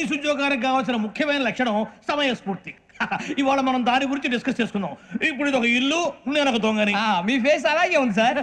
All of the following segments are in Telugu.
పోలీసు ఉద్యోగానికి కావాల్సిన ముఖ్యమైన లక్షణం సమయస్ఫూర్తి ఇవాళ మనం దాని గురించి డిస్కస్ చేసుకుందాం. ఇప్పుడు ఇది ఒక ఇల్లు నేను ఒక దొంగని. ఆ, మీ ఫేస్ అలాగే ఉంది సార్.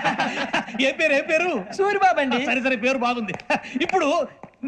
ఏ పేరు ఏ పేరు? సూరిబాబు అండి సరే సరే పేరు బాగుంది. ఇప్పుడు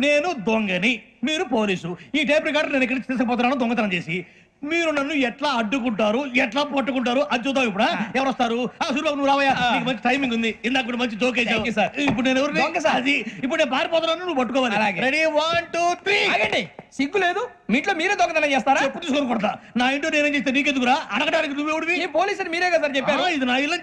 నేను దొంగని మీరు పోలీసు. ఈ టైప్ రికార్డు నేను ఎక్కడికి తీసుకుపోతున్నాను దొంగతనం చేసి. మీరు నన్ను ఎట్లా అడ్డుకుంటారు? ఎట్లా పట్టుకుంటారు? అది చూద్దాం ఇప్పుడు? ఎవరు వస్తారు ఆ, సూరిబాబు నువ్వు రావయ్యా. నీకు మంచి టైమింగ్ ఉంది. ఇందాక కూడా మంచి జోక్ you, sir. ఇప్పుడు నేను ఎవరు. అది ఇప్పుడు నేను పారిపోతున్నాను నువ్వు పట్టుకోవాలి. అలాగే. రెడీ వన్ టూ త్రీ ఆగండి. సిగ్గు లేదు. మీ ఇంట్లో మీరే దొంగతనం చేస్తారా? చెప్పు తీసుకొని కొడతా. నా ఇంటో నేనేం చేస్తే నీకెందుకురా? అడగడానికి నువ్వెవడివి ఈ పోలీసులు మీరే కదా సార్ చెప్పారు. ఇది నా ఇల్లు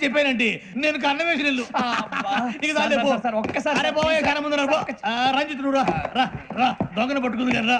చెప్పానండి. నేను కన్న వేసిన ఇల్లు. సార్. సార్, సార్, ఒక్కసారి సార్, రంజిత్ నువ్వు రా. రా రా. దొంగను పట్టుకుంది కదా రా.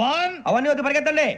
వన్. అవన్నీ వద్దు పరిగెత్తండి.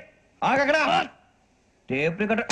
ఆగక్కడ. టేప్ రికార్డర్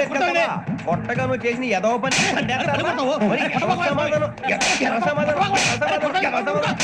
ఎత్తుకెళ్తావా? కొట్టగా నువ్వు చేసిన ఎదవ పని. మరి సమాధానం? సమాధానం? సమాధానం?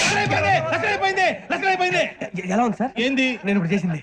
ఎలా ఉంది సార్? ఏంది? నేను ఇప్పుడు చేసింది.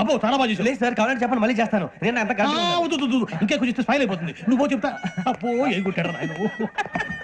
అబ్బో చాలా బాగా చేసావు. లేదు సార్ కావాలంటే చెప్పండి మళ్ళీ చేస్తాను. నేను అంత ఆ, వద్దు, వద్దు, వద్దు. ఇంకే కొంచెం స్మైల్ అయిపోతుంది. నువ్వు చెప్తా. అప్పో ఏ కొట్టాడు నాయన.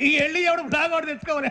ఈ వెళ్ళి ఎవడు ఒకటి తెచ్చుకోవాలి?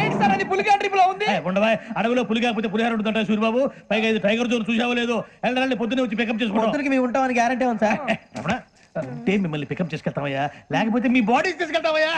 ఏంటి సార్ అది పులిగా ట్రిప్లో ఉంది ఉండవా? అడవిలో పులి కాకపోతే పులిహార ఉంటుంటా సూర్యబాబు. పైగా ఇది టైగర్ జోన్ చూసావో లేదో. వెళ్ళండి పొద్దున్నే వచ్చి పికప్ చేసుకుంటాం పొద్దునకి మేము ఉంటామని గ్యారంటీ ఉంది సార్. అంటే మిమ్మల్ని పికప్ చేసుకెళ్తామయ్యా. లేకపోతే మీ బాడీ తీసుకెళ్తామయ్యా.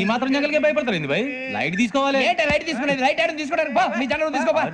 ఈ మాత్రం జంగల్కే భయపడతారు ఏంది భయ్? లైట్ తీసుకోవాలి. రైట్ తీసుకునేది? రైట్ హ్యాండ్ తీసుకోవడానికి బా మీ జనరల్ తీసుకోబా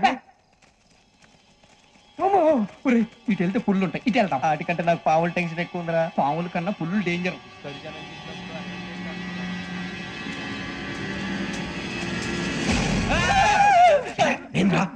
ఇటు వెళ్తే పుల్లు ఉంటాయి ఇటు వెళ్తాం వాటికంటే నాకు పావులు టెన్షన్ ఎక్కువ ఉందిరా. పావుల కన్నా పుల్లు డేంజర్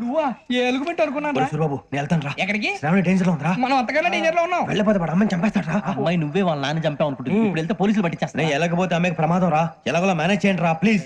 నువ్వా? ఏ ఎలుగుబెట్టి అనుకున్నాను సూరిబాబు నేను వెళ్తాను రా. ఎక్కడికి? శ్రావణ డేంజర్లో ఉందిరా. మనం అంతకన్నా డేంజర్లో ఉన్నాం. వెళ్ళపోతే వాడు అమ్మని చంపేస్తాడు రా. అమ్మాయి నువ్వే వాళ్ళ నాన్న చంపావు అనుకుంటుంది. ఇప్పుడు వెళ్తే పోలీసులు పట్టించేస్తా నేను వెళ్ళకపోతే అమ్మకి ప్రమాదం రా. ఎలాగోలా మేనేజ్ చేయండి రా ప్లీజ్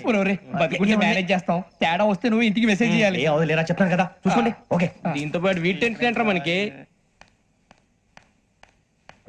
బతికుంటే మేనేజ్ చేస్తాం. తేడా వస్తే నువ్వు ఇంటికి మెసేజ్ చేయాలి. ఏ లేరా చెప్తాను కదా. చూసుకోండి. ఓకే. దీంతో పాటు వీటి టెన్షన్ మనకి?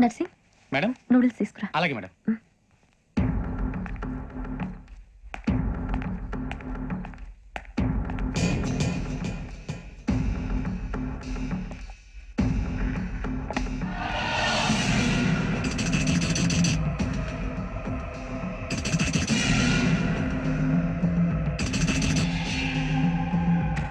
నర్సింగ్? మేడం? నూడిల్స్ తీసుకురా. అలాగే మేడం.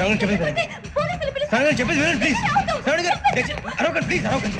రావద్దు శ్రావణ చెప్పేది వినండి. పోలీసులు పిలుస్తారు. శ్రావణ చెప్పేది వినండి ప్లీజ్ రావద్దు. శ్రావణ గారు దయచేసి అరవకండి ప్లీజ్ అరవకండి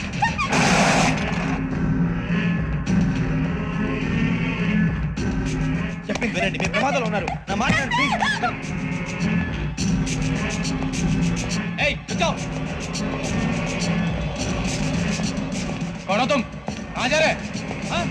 చెప్పింది వినండి మీరు ప్రమాదంలో ఉన్నారు నా మాట వినండి, ప్లీజ్ ఏయ్ కూర్చో कौन हो तुम कहाँ जा रहे हाँ?